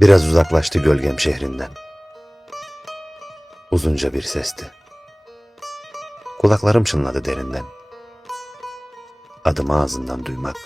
Biraz uzaklaştı gölgem şehrinden. Uzunca bir sesti. Kulaklarım çınladı derinden. Adımı ağzından duymak.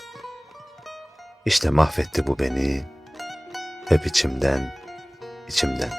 İşte mahvetti bu beni. Hep içimden, içimden.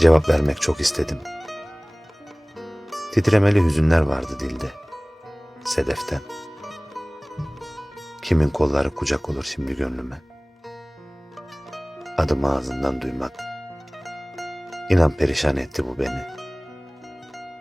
Cevap vermek çok istedim. Titremeli hüzünler vardı dilde. Sedeften. Kimin kolları kucak olur şimdi gönlüme. Adımı ağzından duymak. İnan perişan etti bu beni.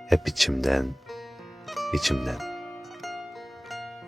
Hep içimden, içimden.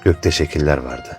Gökte şekiller vardı.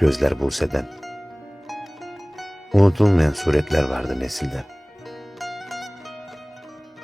Gözler Buse'den. Unutulmayan suretler vardı nesilden.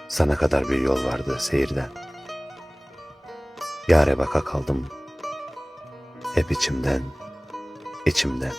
Sana kadar bir yol vardı seyirden. Yare baka kaldım. Hep içimden, içimden.